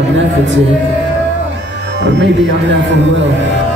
I'm not for Tiff. Or maybe I'm not for Will.